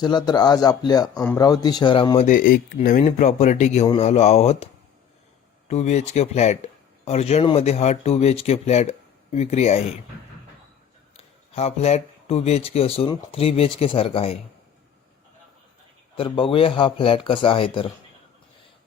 चला तर आज आपल्या अमरावती शहरामध्ये एक नवीन प्रॉपर्टी घेऊन आलो आहोत. Two B H K flat अर्जंटमध्ये हा two B H K flat विक्री आहे. हा flat two B H K असून थ्री बी एच के सारखा आहे. तर बघूया हा फ्लॅट कसा आहे तर.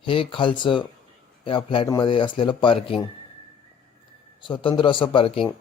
हे खालचं या फ्लॅटमध्ये असलेलं पार्किंग स्वतंत्र असं पार्किंग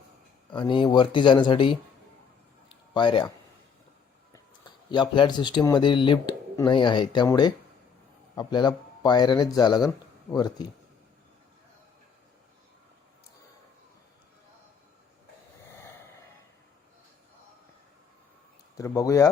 आणि वरती जाण्यासाठी पायऱ्या. या फ्लॅट सिस्टीममध्ये लिफ्ट नाही आहे. त्यामुळे आपल्याला पायऱ्यानेच जावं लागेल वरती. तर बघूया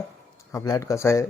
हा फ्लॅट कसा आहे.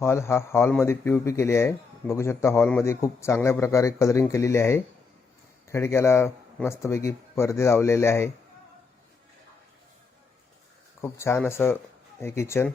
हॉल हा हॉलमध्ये पी ओ पी केली आहे. बघू शकता हॉलमध्ये खूप चांगल्या प्रकारे कलरिंग केलेली आहे. खिडक्याला मस्तपैकी पडदे लावलेले आहे. खूप छान असं हे किचन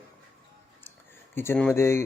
किचनमध्ये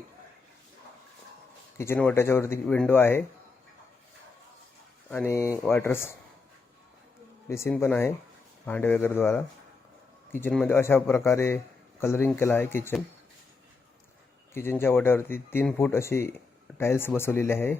किचन वट्याच्या वरती विंडो आहे. आणि वॉटर्स बेसिन पण आहे भांडे वगैरे द्वारा किचनमध्ये अशा प्रकारे कलरिंग केलं आहे किचन. किचनच्या वटावरती तीन फूट अशी टाईल्स बसवलेली आहे.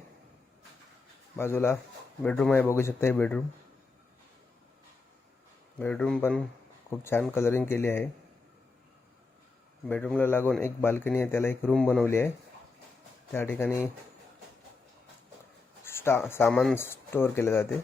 बाजूला बेडरूम आहे बघू शकता बेडरूम. बेडरूम पण खूप छान कलरिंग केली आहे. बेडरूमला लागून एक बाल्कनी आहे त्याला एक रूम बनवली आहे. त्या ठिकाणी स्टा सामान स्टोअर केले जाते.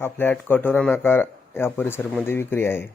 हा फ्लॅट कटोरा नाकार या परिसरामध्ये विक्री आहे.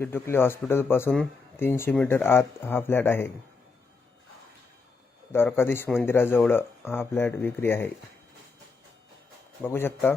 किटुकली हॉस्पिटलपासून तीनशे मीटर आत हा फ्लॅट आहे. द्वारकाधीश मंदिराजवळ हा फ्लॅट विक्री आहे. बघू शकता.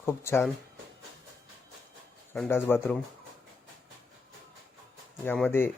खूप छान. संडास बाथरूम. यामध्ये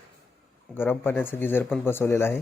गरम पाण्याचं गिझर पण बसवलेलं आहे.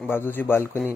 बाजूची बाल्कनी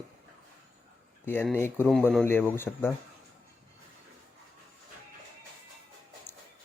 ती यांनी एक रूम बनवली आहे बघू शकता.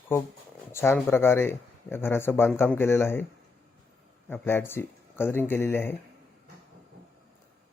खूप छान प्रकारे या घराचं बांधकाम केलेलं आहे. या फ्लॅटची कलरिंग केलेली आहे.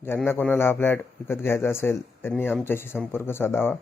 ज्यांना कोणाला हा फ्लॅट विकत घ्यायचा असेल त्यांनी आमच्याशी संपर्क साधावा.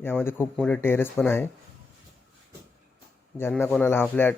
यामध्ये खूप मोठे टेरेस पण आहे. ज्यांना कोणाला हा फ्लॅट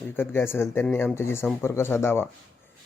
विकत घ्यायचा असेल त्यांनी आमच्याशी संपर्क साधावा.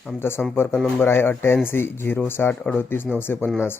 आमचा संपर्क नंबर आहे अठ्ठ्याऐंशी झिरो साठ अडोतीस नऊशे पन्नास.